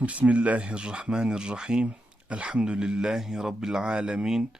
Bismillahirrahmanirrahim. Elhamdülillahi Rabbil alemin.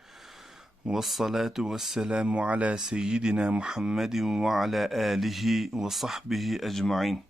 Ve salatu ve selamu ala seyyidina Muhammedin ve ala alihi ve sahbihi ecmain.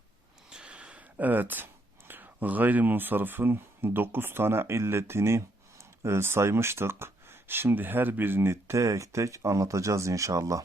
Evet, gayrimunsarifin 9 tane illetini e, saymıştık. Şimdi her birini tek tek anlatacağız inşallah.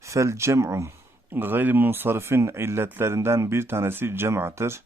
Fel cem'u gayrimunsarifin illetlerinden bir tanesi cem'adır.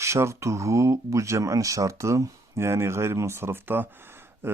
Şartuhu bu cem'in şartı yani gayrimunsarifta e,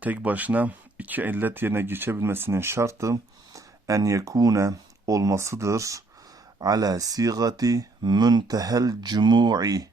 tek başına iki illet yerine geçebilmesinin şartı en yekune olmasıdır. Ala sigati müntehel cumu'i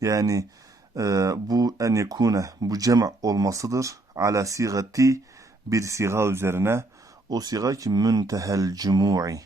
yani e, bu en yekune bu cem' olmasıdır. Ala sigati bir siga üzerine o siga ki müntehel cumu'i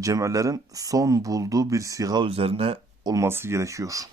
cem'lerin son bulduğu bir siga üzerine olması gerekiyor.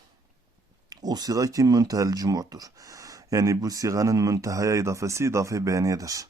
O siga ki müntehel cumu'dur. Yani bu siganın müntehaya idafesi idafe beyaniyedir.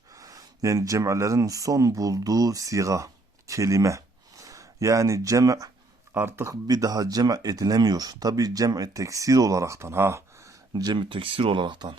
Yani cem'lerin son bulduğu siga, kelime. Yani cem' artık bir daha cem' edilemiyor. Tabi cem' teksir olaraktan ha. Cem' teksir olaraktan.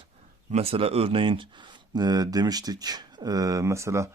Mesela örneğin e, demiştik e, mesela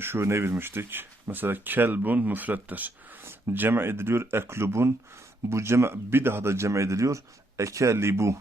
şu ne vermiştik? Mesela kelbun müfrettir. Cem' ediliyor eklubun. Bu cem' bir daha da cem' ediliyor. Ekelibu.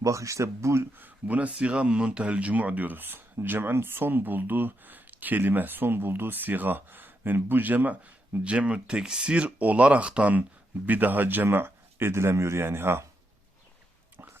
Bak işte bu buna siga muntehel cumu' diyoruz. Cem'in son bulduğu kelime, son bulduğu siga. Yani bu cem' cem'ü teksir olaraktan bir daha cem' edilemiyor yani ha.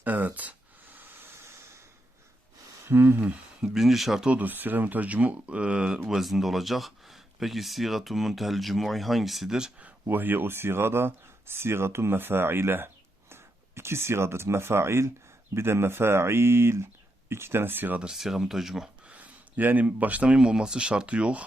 Evet. Birinci şartı odur. Siga muntehel cumu' e, vezninde olacak. Peki sigatu muntehel cumu'i hangisidir? Ve hiye o sigada sigatu mefaile. İki sigadır. Mefail bir de mefail iki tane sigadır. Siga mütecmuh. Yani başta mim olması şartı yok.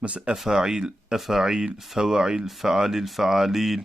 Mesela efail, efail, fevail, fealil, fealil.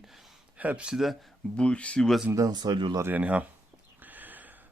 Hepsi de bu ikisi vezinden sayılıyorlar yani ha.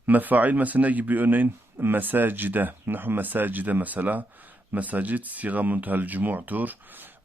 Mefail mesela gibi örneğin mesacide, nahu mesacide mesela. Mesacid siga müntehel cumu'dur.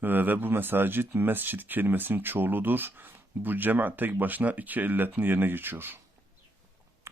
Ve bu mesacid mescid kelimesinin çoğuludur. Bu cema tek başına iki illetin yerine geçiyor.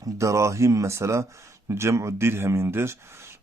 Darahim mesela cem'u dirhemindir.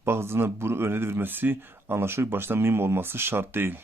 Bazısına bunu öğrenebilmesi anlaşılıyor. Başta mim olması şart değil.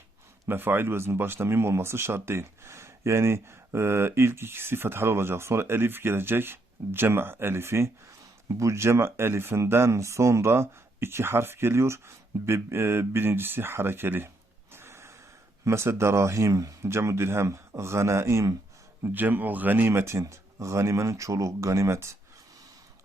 Mefail vezni başta mim olması şart değil. Yani e, ilk ikisi fethal olacak. Sonra elif gelecek. Cem' elifi. Bu cem' elifinden sonra iki harf geliyor. Bir, e, birincisi harekeli. Mesela darahim, cem'u dirhem, ganaim, cem'u ganimetin. Ganimenin çoğulu, ganimet.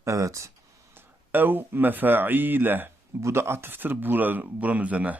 Evet. Ev mefaile. Bu da atıftır bura, buranın üzerine.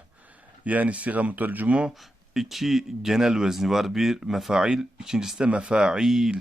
Yani sigamutel cumu iki genel vezni var. Bir mefail, ikincisi de mefail.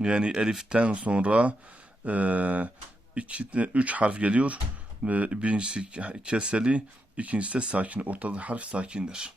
Yani eliften sonra e, iki, üç harf geliyor. Birincisi keseli, ikincisi de sakin. Ortada harf sakindir.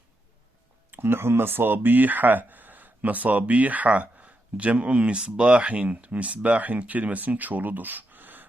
Nuhu mesabiha. Mesabiha. Cem'u misbahin. Misbahin kelimesinin çoğuludur.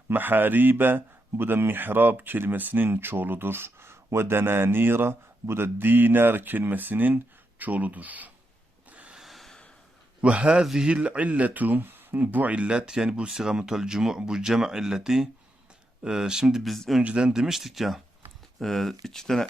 Meharibe bu da mihrab kelimesinin çoğuludur. Ve denanira bu da dinar kelimesinin çoğuludur. Ve hâzihil illetu bu illet yani bu sigamutel cumu' bu cem' illeti e, şimdi biz önceden demiştik ya e, iki tane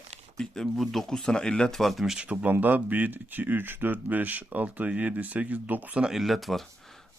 bu dokuz tane illet var demiştik toplamda. 1, 2, 3, 4, 5, 6, 7, 8, 9 tane illet var.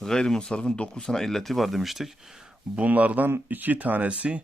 Gayrimusarrifin 9 tane illeti var demiştik. Bunlardan iki tanesi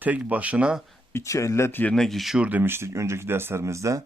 tek başına iki illet yerine geçiyor demiştik önceki derslerimizde.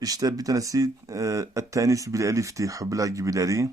İşte bir tanesi e, et-tenis bil elifti hubla gibileri.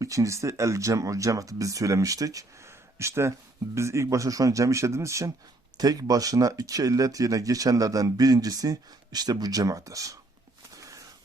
İkincisi de el cem'u cem'at biz söylemiştik. İşte biz ilk başta şu an cem işlediğimiz için tek başına iki illet yerine geçenlerden birincisi işte bu cem'adır.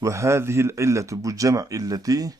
Ve hâzihil illetu bu cem' illeti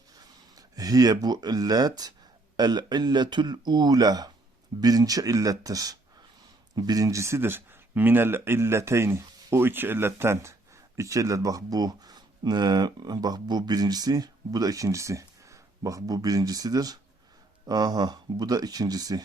hiye bu illet el illetul ula birinci illettir. Birincisidir. Minel illeteyni. O iki illetten. İki illet bak bu e, bak bu birincisi bu da ikincisi. Bak bu birincisidir. Aha bu da ikincisi.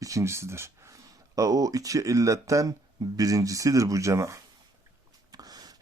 İkincisidir. O iki illetten birincisidir bu cema.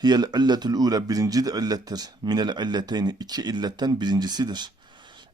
Hiyel illetul ula birinci de illettir. Minel illeteyni iki illetten birincisidir.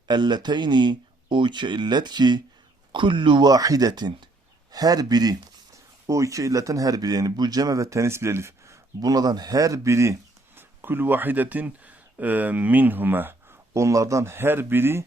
Elleteyni o iki illet ki kullu vahidetin her biri o iki illetin her biri yani bu ceme ve tenis bir elif bunlardan her biri kullu vahidetin e, minhuma onlardan her biri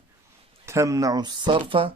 temna'u sarfa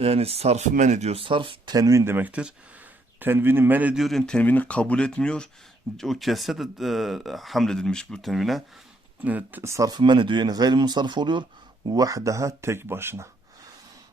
yani sarfı men ediyor. Sarf tenvin demektir. Tenvini men ediyor yani tenvini kabul etmiyor. O kesse de e, hamledilmiş bu tenvine. E, sarfı men ediyor yani gayrimusarf oluyor. Vahdaha tek başına.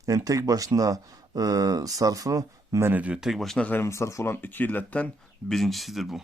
Yani tek başına e, sarfı men ediyor. Tek başına gayrimusarf olan iki illetten birincisidir bu.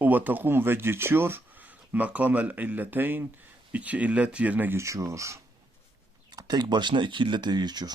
O ve takum ve geçiyor. Makamel illeteyn iki illet yerine geçiyor. Tek başına iki illete geçiyor.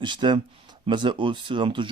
İşte mesela o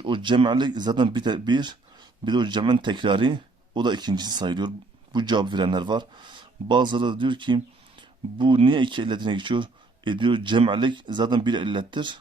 o cem'lik zaten bir bir bir de o cem'in tekrarı o da ikincisi sayılıyor. Bu cevap verenler var. Bazıları da diyor ki bu niye iki illetine geçiyor? E diyor cem'lik zaten bir illettir.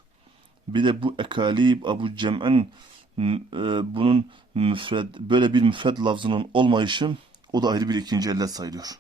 Bir de bu ekalib bu cem'in e, bunun müfred böyle bir müfred lafzının olmayışı o da ayrı bir ikinci illet sayılıyor.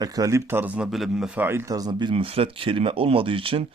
Ekalib tarzında böyle bir mefail tarzında bir müfred kelime olmadığı için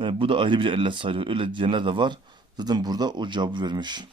e, bu da ayrı bir illet sayılıyor. Öyle diyenler de var. Zaten burada o cevabı vermiş.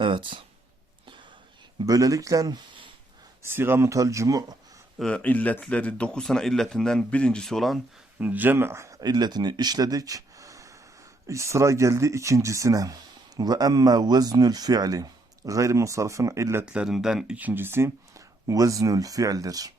Evet. Böylelikle sigamutel cumu e, illetleri 9 tane illetinden birincisi olan cem' illetini işledik. Sıra geldi ikincisine. Ve emma veznül fi'li gayrimusarfın illetlerinden ikincisi veznül fi'ldir.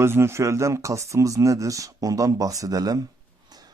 Veznül fiilden kastımız nedir? Ondan bahsedelim.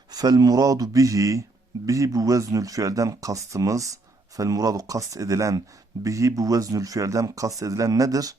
Fel muradu bihi bihi bu veznül fiilden kastımız fel muradu kast edilen bihi bu veznül fiilden kast edilen nedir?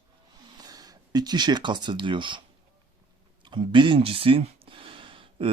İki şey kastediliyor. Birincisi e,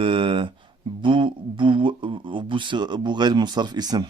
bu bu bu bu, gayrimusarf isim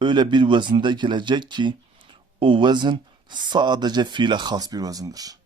öyle bir vezinde gelecek ki o vezin sadece fiile has bir vezindir.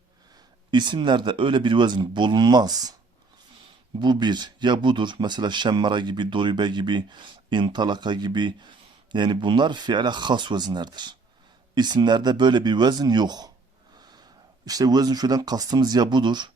İsimlerde öyle bir vezin bulunmaz. Bu bir. Ya budur. Mesela şemmara gibi, doribe gibi, intalaka gibi. Yani bunlar fiile has vezinlerdir. İsimlerde böyle bir vezin yok. İşte vezin fiilden kastımız ya budur.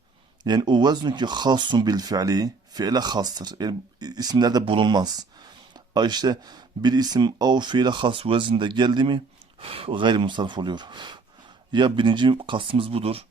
Yani o vezin ki hasun bil fiili, fiile hastır. Yani isimlerde bulunmaz. İşte bir isim o fiile has vezinde geldi mi gayrimusarif oluyor. Ya birinci kastımız budur.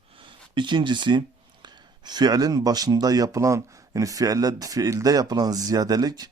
İkincisi fiilin başında yapılan yani fiille, fiilde yapılan ziyadelik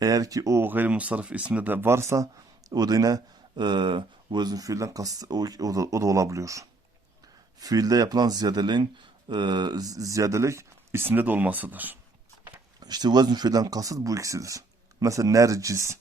eğer ki o gayrimusarif isminde de varsa o da yine e, vezin fiilden kast, o, o, da, o da olabiliyor. Fiilde yapılan ziyadeliğin e, ziyadelik isimde de olmasıdır. İşte vezin fiilden kasıt bu ikisidir. Mesela nercis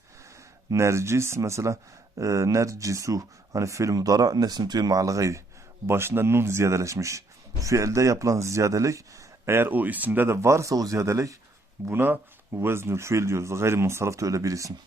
nercis mesela e, nercisu hani fiil mudara nesnetüyel ma'al başında nun ziyadeleşmiş. Fiilde yapılan ziyadelik eğer o isimde de varsa o ziyadelik buna veznül fiil diyoruz. Gayri munsarif da öyle bir isim.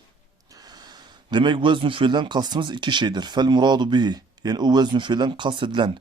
Demek veznül fiilden kastımız iki şeydir. Fel muradu bihi yani o veznül fiilden kastedilen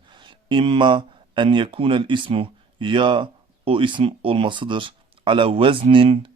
imma en yekunel ismu ya o isim olmasıdır. Ala veznin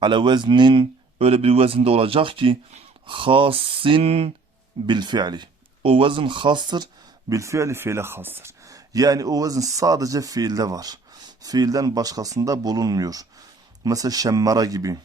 ala veznin öyle bir vezinde olacak ki hasin bil fiili. O vezin hastır bil fiili fiile hastır. Yani o vezin sadece fiilde var. Fiilden başkasında bulunmuyor. Mesela şemmara gibi.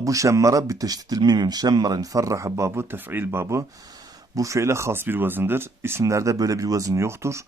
Bu şemmara bir teşdidil mimim. Şemmarin ferraha babı, tef'il babı. Bu fiile has bir vezindir. İsimlerde böyle bir vezin yoktur.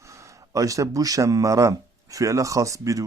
İşte bu şemmara fiile has bir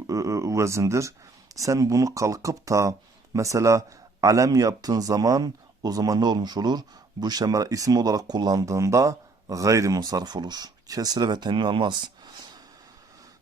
vezindir. Sen bunu kalkıp da mesela alem yaptığın zaman o zaman ne olmuş olur? Bu şemmara isim olarak kullandığında gayri munsarif olur. Kesre ve tenvin almaz.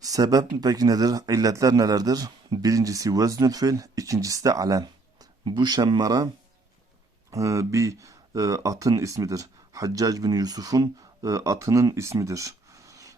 Sebep peki nedir? İlletler nelerdir? Birincisi veznül fiil, ikincisi de alem. Bu şemmara e, bir e, atın ismidir. Haccac bin Yusuf'un e, atının ismidir.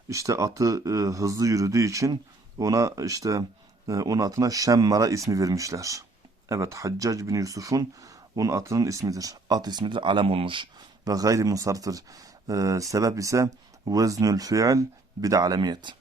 İşte atı e, hızlı yürüdüğü için ona işte e, onun atına Şemmara ismi vermişler. Evet Haccac bin Yusuf'un onun atının ismidir. At ismidir, alem olmuş. Ve gayri munsarftır. E, sebep ise veznül fiil bir de alemiyet.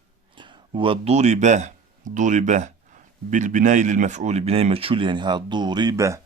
Ve duribe duribe bil binay lil mef'uli binay meçhul yani ha duribe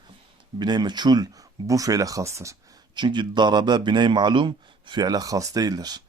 binay meçhul bu fiile hastır. Çünkü darabe binay malum fiile has değildir.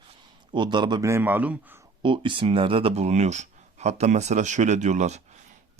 O darabe binay malum o isimlerde de bulunuyor. Hatta mesela şöyle diyorlar.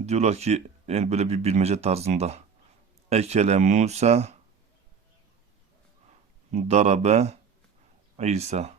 Diyorlar ki yani böyle bir bilmece tarzında. Ekele Musa darabe İsa.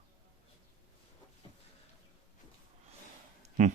Hı.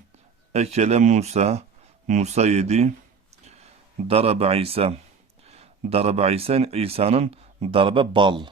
Ekele Musa Musa yedi. Darabe İsa. Darabe İsa İsa'nın darabe bal.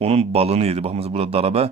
Onun balını yedi. Bak mesela burada darabe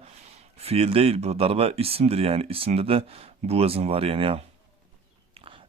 fiil değil. Bu darabe isimdir yani. İsimde de bu vazın var yani ya.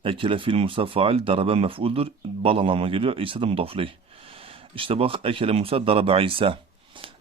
Ekele fiil Musa faal. Darabe mef'uldur. Bal anlamına geliyor. İsa da mudaflih. İşte bak Ekele Musa darabe İsa.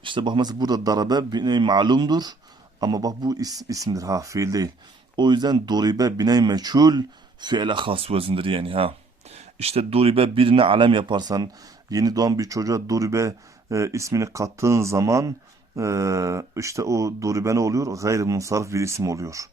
İşte bak mesela burada darabe biney malumdur. Ama bak bu is, isimdir ha fiil değil. O yüzden duribe biney meçhul fiile has vezindir yani ha. İşte duribe birine alem yaparsan yeni doğan bir çocuğa duribe e, ismini kattığın zaman e, işte o duribe ne oluyor? Gayri munsarif bir isim oluyor.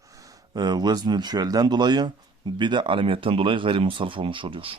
E, veznül fiilden dolayı bir de alemiyetten dolayı gayri munsarif olmuş oluyor.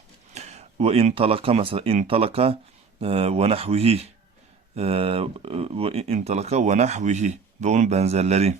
Ve intalaka mesela intalaka e, ve nahvihi e, ve intalaka ve nahvihi ve onun benzerleri.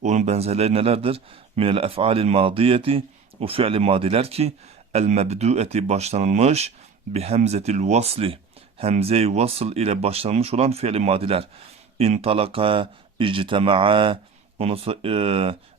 Onun benzerleri nelerdir? Minel ef'alil madiyeti o fi'li madiler ki el mebdueti başlanılmış bi hemzetil vasli hemze-i vasıl ile başlanmış olan fi'li madiler. İntalaka, ictema'a, onu e,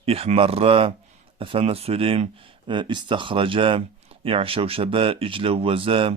ihmarra, efendim söyleyeyim, e, istahraca, i'şevşebe, iclevveze,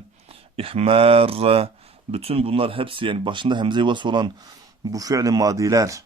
ihmarra, bütün bunlar hepsi yani başında hemze-i vasıl olan bu fi'li madiler,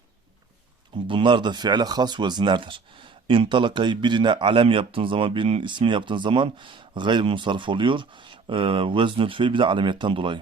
bunlar da fiile has vezinlerdir. İntalakayı birine alem yaptığın zaman, birinin ismini yaptığın zaman gayr musarrif oluyor. Ee, veznül fiil bir de alemiyetten dolayı.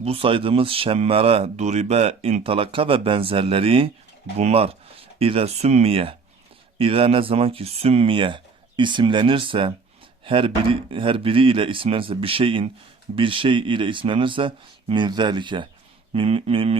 Bu saydığımız şemmere, duribe, intalaka ve benzerleri bunlar. İze sümmiye, İze ne zaman ki sümmiye isimlenirse, her biri her biri ile isimlenirse bir şeyin bir şey ile isimlenirse min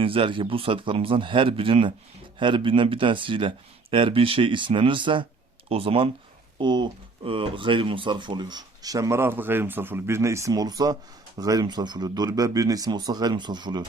zalike bu saydıklarımızdan her birine her birine bir tanesiyle eğer bir şey isimlenirse o zaman o e, gayri munsarif oluyor. Şemmere artık gayri munsarif oluyor. Birine isim olursa gayri munsarif oluyor. Doribe birine isim olsa gayri munsarif oluyor.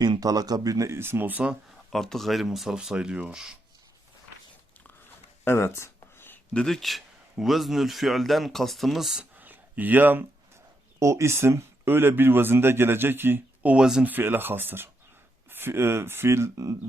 İntalaka birine isim olsa artık gayri munsarif sayılıyor. Evet. Dedik veznül fiilden kastımız ya o isim öyle bir vezinde gelecek ki o vezin fiile hastır. Fi, e, fiil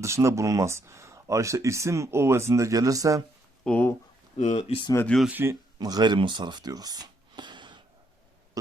dışında bulunmaz. Aa işte isim o vezinde gelirse o e, isme diyoruz ki gayri musarraf diyoruz.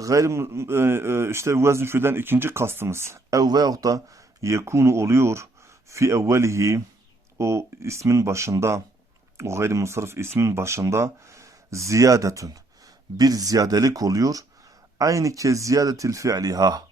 Gayri e, e, işte vezn fiilden ikinci kastımız. Ev veyahut da yekunu oluyor fi evvelihi o ismin başında o gayri musarraf ismin başında ziyadetun bir ziyadelik oluyor. Aynı ke ziyadetil fi'liha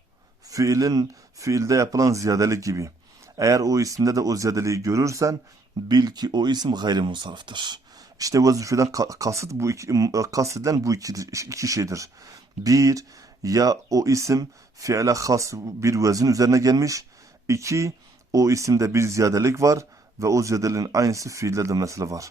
fiilin fiilde yapılan ziyadelik gibi. Eğer o isimde de o ziyadeliği görürsen bil ki o isim gayri musarraftır. İşte vazifeden kasıt bu iki, kastedilen bu iki, iki şeydir. Bir, ya o isim fiile has bir vezin üzerine gelmiş. İki, o isimde bir ziyadelik var ve o ziyadeliğin aynısı fiilde de mesela var.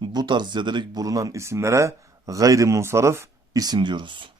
Bu tarz ziyadelik bulunan isimlere gayri munsarif isim diyoruz.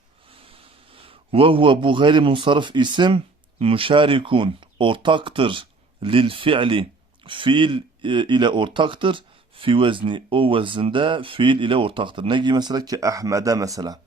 Ve huve bu gayri munsarif isim müşarikun ortaktır lil fiili fiil e, ile ortaktır في وزن أو وزن ده فيل إلى ورتاقتر نجي مثلا كأحمد مثلا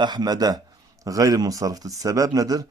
أحمد غير منصرف السبب نادر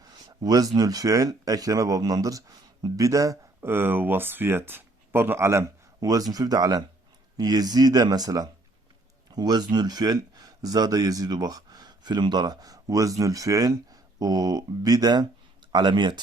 وزن الفعل أكلمة بابنندر بدا آه، وصفيات. برضو علام وزن في بدا علام يزيد مثلا وزن الفعل زاد يزيد بخ في المضارع. وزن الفعل بدا علاميات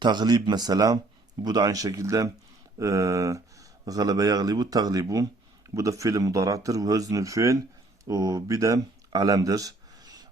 تغليب مثلا بدا عن شكل ده آه، غلب يغلب تغليبه Bu da fiil mudarattır. Veznül fiil o bir de alemdir.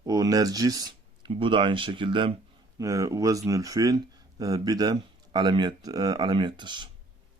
O nercis bu da aynı şekilde veznül fiil e, bir de alemiyet, e, alemiyettir.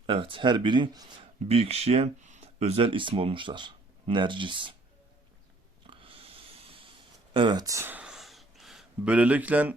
Evet her biri bir kişiye özel isim olmuşlar. Nercis. Evet. Böylelikle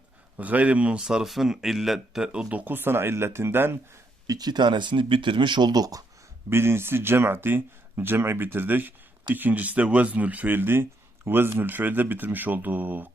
gayri munsarifin illette, o 9 tane illetinden iki tanesini bitirmiş olduk. Birincisi cem'ti. Cem'i bitirdik. İkincisi de veznül fiildi. Veznül fiilde bitirmiş olduk.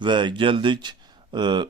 Ve geldik e,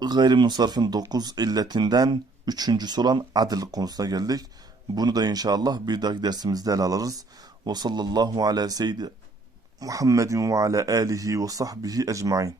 gayri munsarifin 9 illetinden üçüncüsü olan adil konusuna geldik. Bunu da inşallah bir dahaki dersimizde ele alırız. Ve sallallahu ala seyyidi Muhammedin ve ala alihi ve sahbihi ecmain.